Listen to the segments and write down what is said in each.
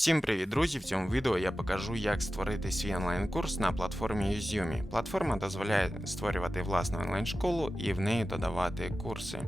Всім привіт, друзі! В цьому відео я покажу, як створити свій онлайн-курс на платформі Udemy. Платформа дозволяє створювати власну онлайн-школу і в неї додавати курси.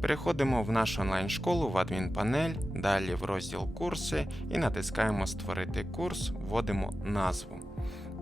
Переходимо в нашу онлайн-школу в адмінпанель, далі в розділ курси і натискаємо Створити курс, вводимо назву.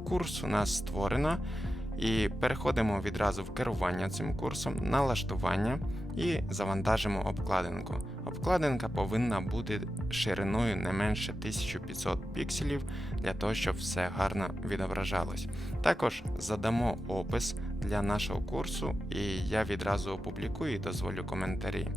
Курс у нас створено. І переходимо відразу в керування цим курсом, налаштування і завантажимо обкладинку. Обкладинка повинна бути шириною не менше 1500 пікселів для того, щоб все гарно відображалось. Також задамо опис для нашого курсу, і я відразу опублікую і дозволю коментарі.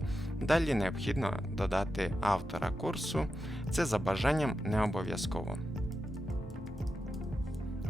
Далі необхідно додати автора курсу, це за бажанням не обов'язково.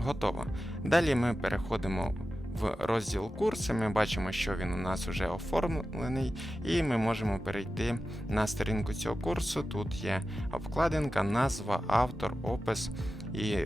Готово. Далі ми переходимо в розділ курси. Ми бачимо, що він у нас вже оформлений, і ми можемо перейти на сторінку цього курсу. Тут є обкладинка, назва, автор, опис. І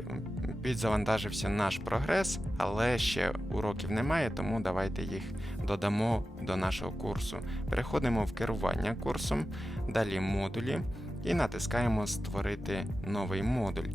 підзавантажився наш прогрес, але ще уроків немає, тому давайте їх додамо до нашого курсу. Переходимо в керування курсом, далі модулі і натискаємо Створити новий модуль.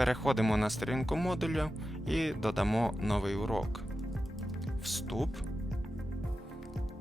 Переходимо на сторінку модулю і додамо новий урок. Вступ,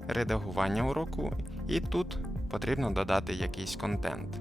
редагування уроку, і тут потрібно додати якийсь контент.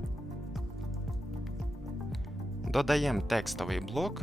Додаємо текстовий блок,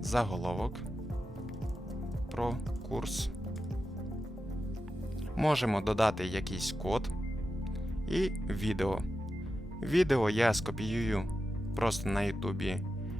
заголовок про курс. Можемо додати якийсь код і відео. Відео я скопіюю просто на Ютубі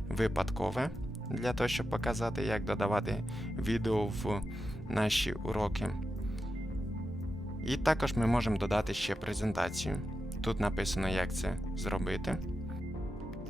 випадкове, для того, щоб показати, як додавати відео в наші уроки. І також ми можемо додати ще презентацію. Тут написано, як це зробити.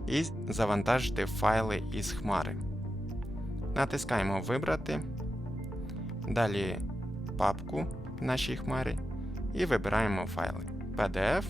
І завантажити файли із Хмари. Натискаємо Вибрати. Далі папку нашій хмарі і вибираємо файли PDF,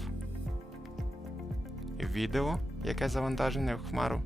відео яке завантажене в Хмару,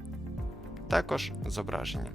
також зображення.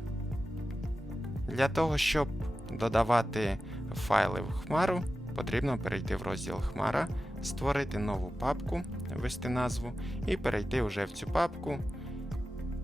Для того, щоб додавати файли в Хмару, потрібно перейти в розділ Хмара, створити нову папку, ввести назву, і перейти вже в цю папку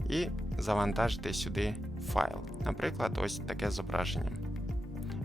і завантажити сюди файл. Наприклад, ось таке зображення.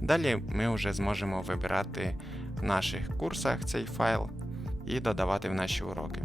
Далі ми вже зможемо вибирати в наших курсах цей файл і додавати в наші уроки.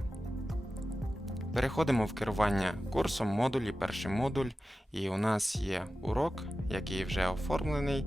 Переходимо в керування курсом модулі, перший модуль, і у нас є урок, який вже оформлений,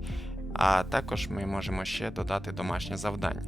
а також ми можемо ще додати домашнє завдання.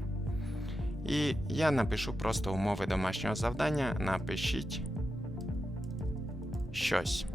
І я напишу просто умови домашнього завдання, напишіть щось.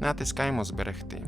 Натискаємо Зберегти.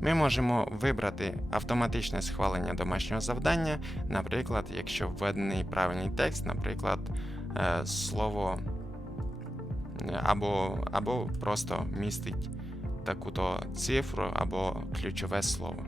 Ми можемо вибрати автоматичне схвалення домашнього завдання, наприклад, якщо введений правильний текст, наприклад, е, слово або або просто містить таку-то цифру або ключове слово.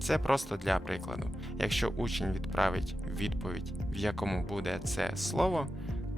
Це просто для прикладу. Якщо учень відправить відповідь, в якому буде це слово,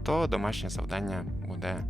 то домашнє завдання буде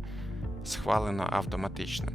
схвалено автоматично.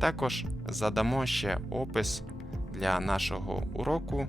Також задамо ще опис для нашого уроку,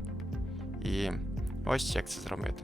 і ось як це зробити.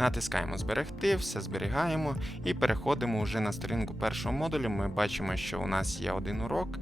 Натискаємо Зберегти, все зберігаємо і переходимо вже на сторінку першого модулю. Ми бачимо, що у нас є один урок,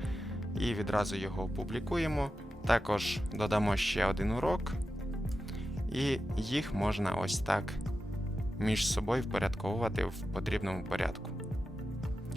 і відразу його опублікуємо. Також додамо ще один урок, і їх можна ось так між собою впорядковувати в потрібному порядку.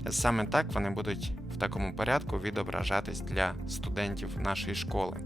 Саме так вони будуть в такому порядку відображатись для студентів нашої школи.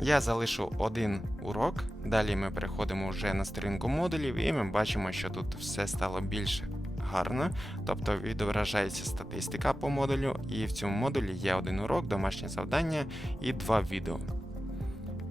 Я залишу один урок, далі ми переходимо вже на сторінку модулів, і ми бачимо, що тут все стало більш гарно, тобто відображається статистика по модулю, і в цьому модулі є один урок, домашнє завдання і два відео.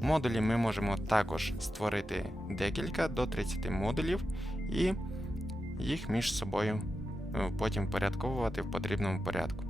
Модулі ми можемо також створити декілька до 30 модулів і їх між собою е, потім впорядковувати в потрібному порядку.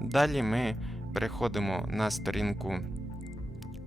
Далі ми переходимо на сторінку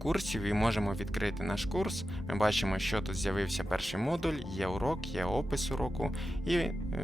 курсів і можемо відкрити наш курс. Ми бачимо, що тут з'явився перший модуль, є урок, є опис уроку, і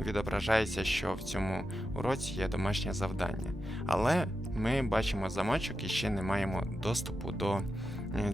відображається, що в цьому уроці є домашнє завдання. Але ми бачимо замочок і ще не маємо доступу до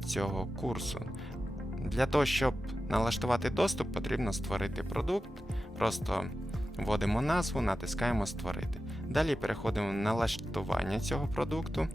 цього курсу. Для того, щоб налаштувати доступ, потрібно створити продукт. Просто вводимо назву, натискаємо Створити. Далі переходимо на налаштування цього продукту.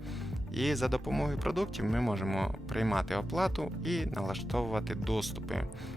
І за допомогою продуктів ми можемо приймати оплату і налаштовувати доступи.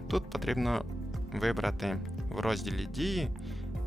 Тут потрібно вибрати в розділі дії,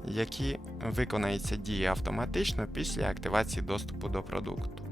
які виконаються дії автоматично після активації доступу до продукту.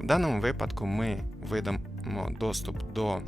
В даному випадку ми видамо доступ до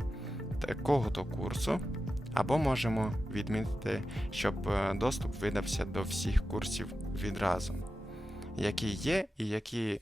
такого-то курсу, або можемо відмітити, щоб е, доступ видався до всіх курсів відразу, які є і які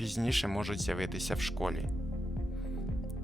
пізніше можуть з'явитися в школі.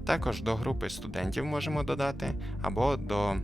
Також до групи студентів можемо додати або до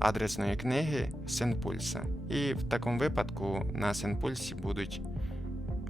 адресної книги Синпульса. І в такому випадку на Синпульсі будуть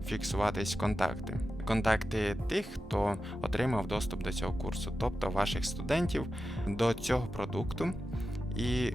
фіксуватись контакти. Контакти тих, хто отримав доступ до цього курсу, тобто ваших студентів до цього продукту. І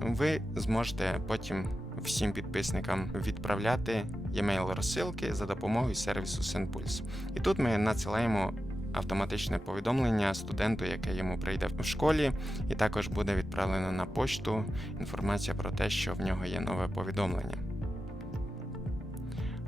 ви зможете потім всім підписникам відправляти e-mail розсилки за допомогою сервісу SendPulse. І тут ми надсилаємо автоматичне повідомлення студенту, яке йому прийде в школі, і також буде відправлено на почту інформація про те, що в нього є нове повідомлення.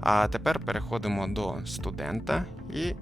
А тепер переходимо до студента і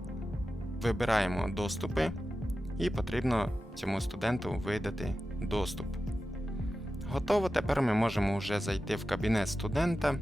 вибираємо доступи, і потрібно цьому студенту видати доступ. Готово. Тепер ми можемо вже зайти в кабінет студента.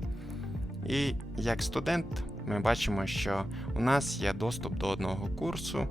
І як студент ми бачимо, що у нас є доступ до одного курсу,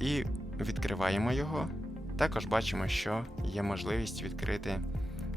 і відкриваємо його. Також бачимо, що є можливість відкрити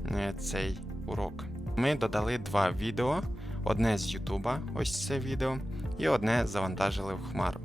е, цей урок. Ми додали два відео: одне з YouTube, ось це відео, і одне завантажили в Хмару.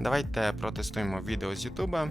Давайте протестуємо відео з YouTube.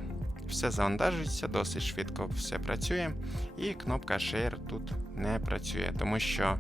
Все завантажується, досить швидко все працює, і кнопка Share тут не працює, тому що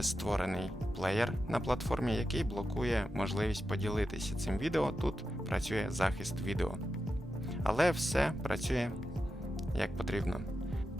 створений плеєр на платформі, який блокує можливість поділитися цим відео. Тут працює захист відео. Але все працює як потрібно.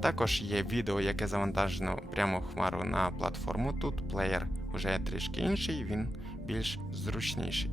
Також є відео, яке завантажено прямо в хмару на платформу. Тут плеєр вже трішки інший, він більш зручніший.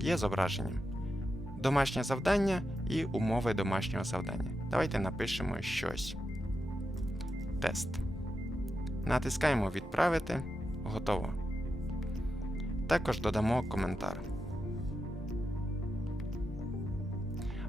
Є зображення. Домашнє завдання і умови домашнього завдання. Давайте напишемо щось. Тест. Натискаємо Відправити. Готово. Також додамо коментар.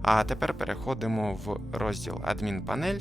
А тепер переходимо в розділ Адмінпанель,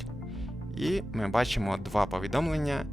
і ми бачимо два повідомлення.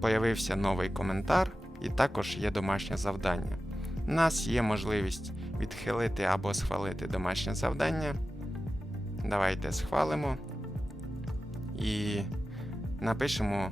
Появився новий коментар, і також є домашнє завдання. У нас є можливість відхилити або схвалити домашнє завдання. Давайте схвалимо і напишемо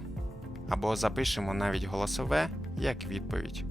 або запишемо навіть голосове як відповідь.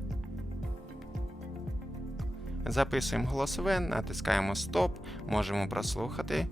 Записуємо голосове, натискаємо Стоп, можемо прослухати,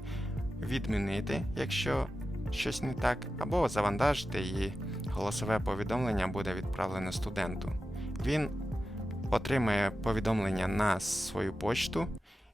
відмінити, якщо щось не так, або завантажити і голосове повідомлення буде відправлено студенту. Він отримає повідомлення на свою почту,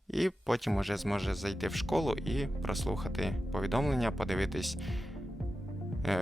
і потім уже зможе зайти в школу і прослухати повідомлення, подивитись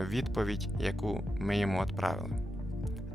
відповідь, яку ми йому відправили.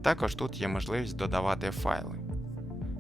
Також тут є можливість додавати файли.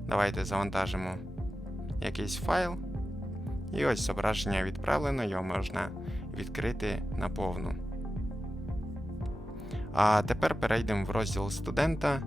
Давайте завантажимо якийсь файл. І ось зображення відправлено, його можна відкрити наповну. А тепер перейдемо в розділ студента.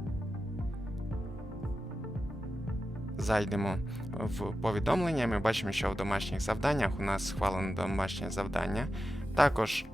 Зайдемо в повідомлення. Ми бачимо, що в домашніх завданнях у нас схвалено домашнє завдання. Також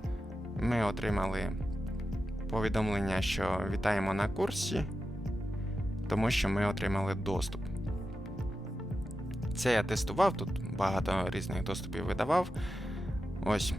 ми отримали повідомлення, що вітаємо на курсі, тому що ми отримали доступ. Це я тестував, тут багато різних доступів видавав. Ось.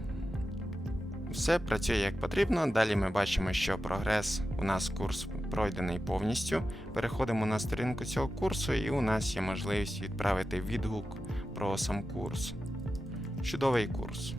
Все працює як потрібно. Далі ми бачимо, що прогрес у нас курс пройдений повністю. Переходимо на сторінку цього курсу, і у нас є можливість відправити відгук про сам курс. Чудовий курс.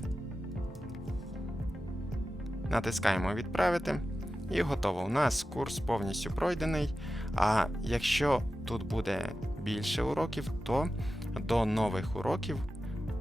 Натискаємо Відправити. І готово. У нас курс повністю пройдений. А якщо тут буде більше уроків, то до нових уроків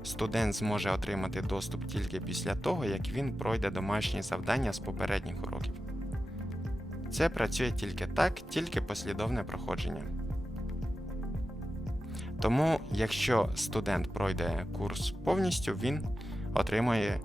студент зможе отримати доступ тільки після того, як він пройде домашні завдання з попередніх уроків. Це працює тільки так, тільки послідовне проходження. Тому, якщо студент пройде курс повністю, він отримає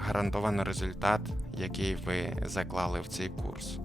гарантований результат, який ви заклали в цей курс.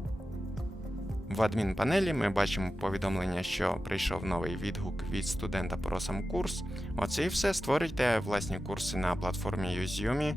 В адмінпанелі ми бачимо повідомлення, що прийшов новий відгук від студента про сам курс. Оце і все. Створюйте власні курси на платформі Udemy,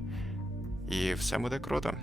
і все буде круто.